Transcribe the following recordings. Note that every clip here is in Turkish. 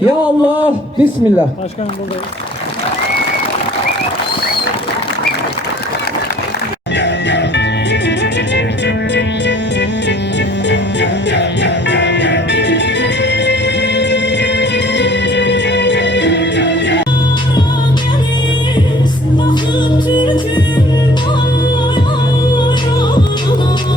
Ya Allah, Bismillah. Başkanım buradayız.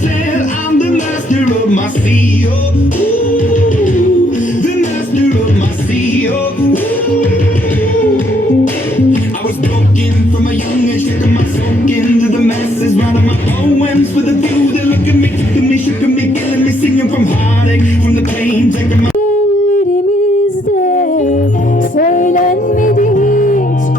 said I'm the master of my sea. Ooh.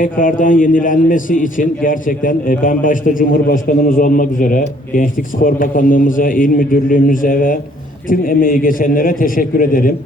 Tekrardan yenilenmesi için gerçekten e, ben başta Cumhurbaşkanımız olmak üzere Gençlik Spor Bakanlığımıza, İl Müdürlüğümüze ve tüm emeği geçenlere teşekkür ederim.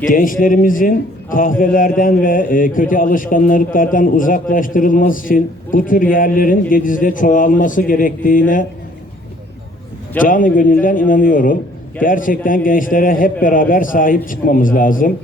Gençlerimizin kahvelerden ve e, kötü alışkanlıklardan uzaklaştırılması için bu tür yerlerin Gediz'de çoğalması gerektiğine canı gönülden inanıyorum. Gerçekten gençlere hep beraber sahip çıkmamız lazım.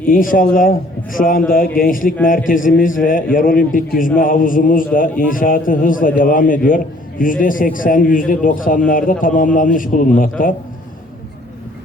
İnşallah şu anda gençlik merkezimiz ve Yarolimpik yüzme havuzumuz da inşaatı hızla devam ediyor. Yüzde 80, yüzde 90'larda tamamlanmış bulunmakta.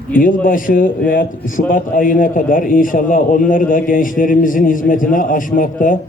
Yılbaşı veya Şubat ayına kadar inşallah onları da gençlerimizin hizmetine aşmakta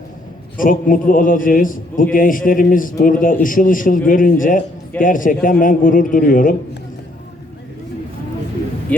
çok mutlu olacağız. Bu gençlerimiz burada ışıl ışıl görünce gerçekten ben gurur duyuyorum.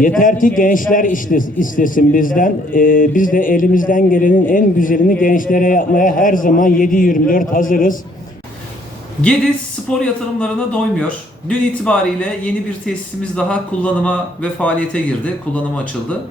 Yeter ki gençler iste- istesin bizden. Ee, biz de elimizden gelenin en güzelini gençlere yapmaya her zaman 7-24 hazırız. Gediz spor yatırımlarına doymuyor. Dün itibariyle yeni bir tesisimiz daha kullanıma ve faaliyete girdi. Kullanıma açıldı.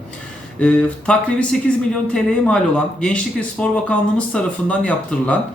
Ee, takribi 8 milyon TL'ye mal olan Gençlik ve Spor Bakanlığımız tarafından yaptırılan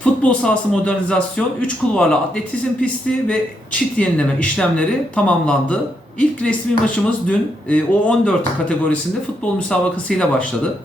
futbol sahası modernizasyon, 3 kulvarlı atletizm pisti ve çit yenileme işlemleri tamamlandı. İlk resmi maçımız dün e, O14 kategorisinde futbol müsabakasıyla başladı.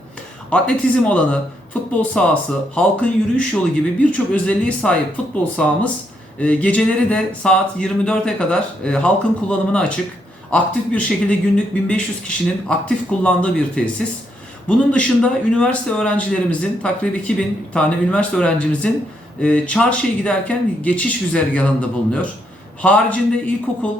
Atletizm alanı, futbol sahası, halkın yürüyüş yolu gibi birçok özelliğe sahip futbol sahamız e, geceleri de saat 24'e kadar e, halkın kullanımına açık. Aktif bir şekilde günlük 1500 kişinin aktif kullandığı bir tesis. Bunun dışında üniversite öğrencilerimizin, takribi 2000 tane üniversite öğrencimizin e, çarşıya giderken geçiş güzergahında bulunuyor. Haricinde ilkokul,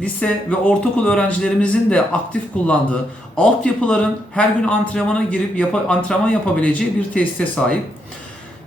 lise ve ortaokul öğrencilerimizin de aktif kullandığı, altyapıların her gün antrenmana girip yapa- antrenman yapabileceği bir tesise sahip.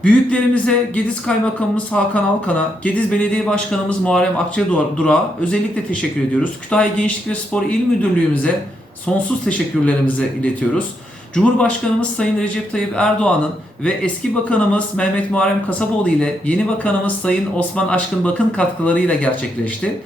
Büyüklerimize Gediz Kaymakamımız Hakan Alkan'a, Gediz Belediye Başkanımız Muharrem Akçadura özellikle teşekkür ediyoruz. Kütahya Gençlik ve Spor İl Müdürlüğümüze sonsuz teşekkürlerimizi iletiyoruz. Cumhurbaşkanımız Sayın Recep Tayyip Erdoğan'ın ve eski bakanımız Mehmet Muharrem Kasapoğlu ile yeni bakanımız Sayın Osman Aşkın Bakın katkılarıyla gerçekleşti.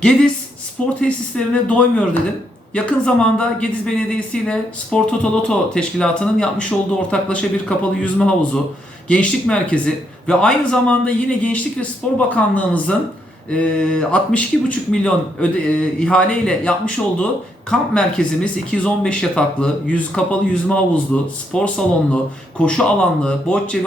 Gediz spor tesislerine doymuyor dedim. Yakın zamanda Gediz Belediyesi ile Spor Toto Loto Teşkilatı'nın yapmış olduğu ortaklaşa bir kapalı yüzme havuzu, gençlik merkezi ve aynı zamanda yine Gençlik ve Spor Bakanlığımızın 62,5 milyon öde, e, ihale ile yapmış olduğu kamp merkezimiz 215 yataklı, yüz kapalı yüzme havuzlu, spor salonlu, koşu alanlı, bocce ve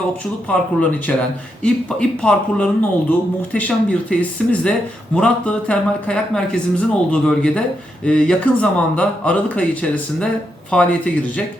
okçuluk parkurlarını içeren ip, ip parkurlarının olduğu muhteşem bir tesisimizle Murat Dağı Termal Kayak Merkezimizin olduğu bölgede e, yakın zamanda Aralık ayı içerisinde faaliyete girecek.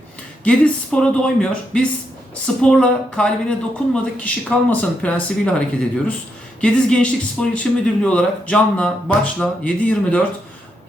Gediz spora doymuyor. Biz sporla kalbine dokunmadık kişi kalmasın prensibiyle hareket ediyoruz. Gediz Gençlik Spor İlçe Müdürlüğü olarak canla, başla 7-24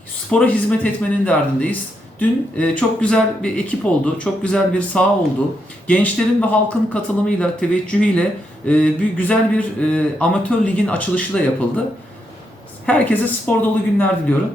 spora hizmet etmenin derdindeyiz. Dün e, çok güzel bir ekip oldu, çok güzel bir saha oldu. Gençlerin ve halkın katılımıyla, teveccühüyle e, bir güzel bir e, amatör ligin açılışı da yapıldı. Herkese spor dolu günler diliyorum.